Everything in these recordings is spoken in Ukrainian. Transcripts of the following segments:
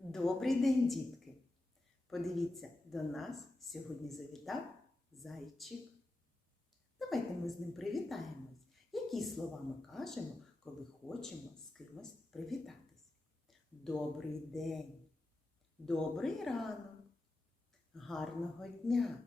Добрий день, дітки! Подивіться, до нас сьогодні завітав зайчик. Давайте ми з ним привітаємось. Які слова ми кажемо, коли хочемо з кимось привітатись? Добрий день, добрий ранок, гарного дня,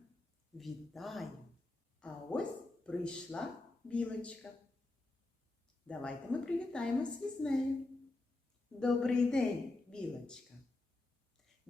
вітаю! А ось прийшла білочка. Давайте ми привітаємось із нею. Добрий день, білочка.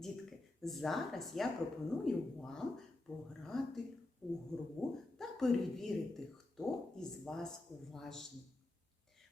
Дітки, зараз я пропоную вам пограти у гру та перевірити, хто із вас уважний.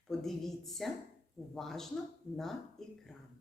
Подивіться уважно на екран.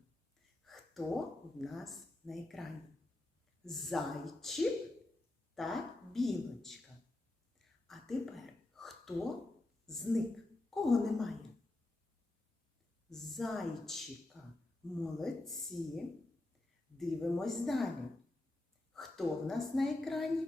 Хто в нас на екрані? Зайчик та білочка. А тепер хто зник? Кого немає? Зайчика. Молодці. Дивимось далі. Хто в нас на екрані?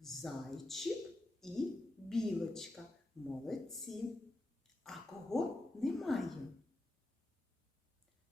Зайчик і білочка. Молодці. А кого немає?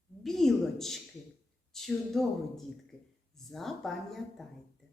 Білочки. Чудово, дітки. Запам'ятайте.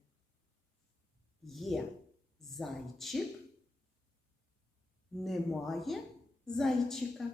Є зайчик, немає зайчика.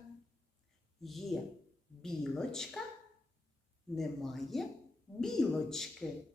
Є білочка, немає білочки.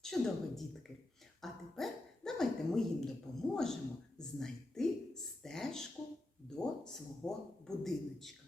Чудово, дітки. А тепер давайте ми їм допоможемо знайти стежку до свого будиночка.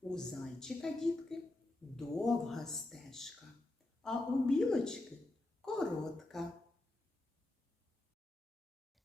У зайчика, дітки, довга стежка, а у білочки коротка.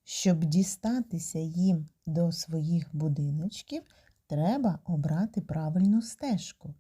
Щоб дістатися їм до своїх будиночків, треба обрати правильну стежку.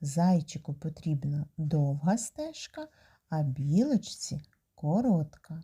Зайчику потрібна довга стежка, а білочці коротка.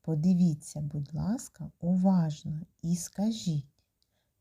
Подивіться, будь ласка, уважно і скажіть,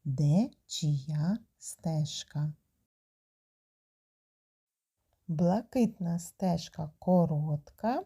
де чия стежка? Блакитна стежка коротка,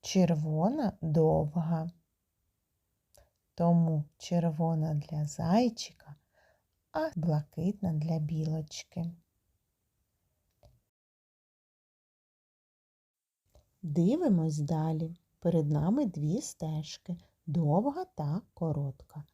червона довга. Тому червона для зайчика, а блакитна для білочки. Дивимось далі. Перед нами дві стежки довга та коротка.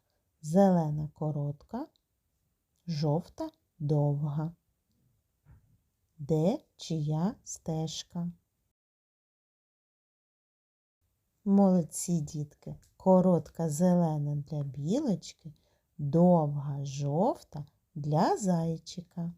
Зелена коротка, жовта довга. Де чия стежка? Молодці дітки. Коротка зелена для білочки, довга жовта для зайчика.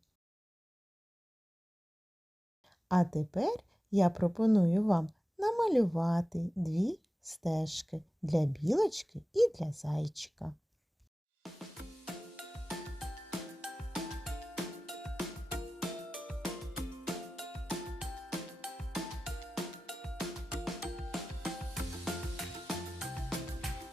А тепер я пропоную вам намалювати дві стежки для білочки і для зайчика.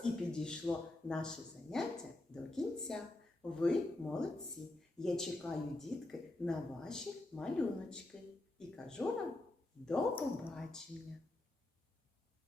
Ось і підійшло наше заняття до кінця. Ви молодці. Я чекаю, дітки, на ваші малюночки і кажу вам до побачення!